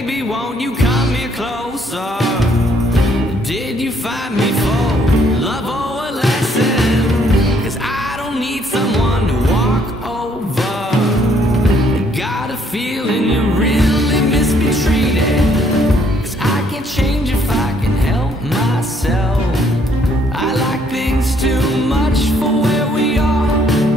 Baby, won't you come here closer? Did you find me?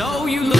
So you look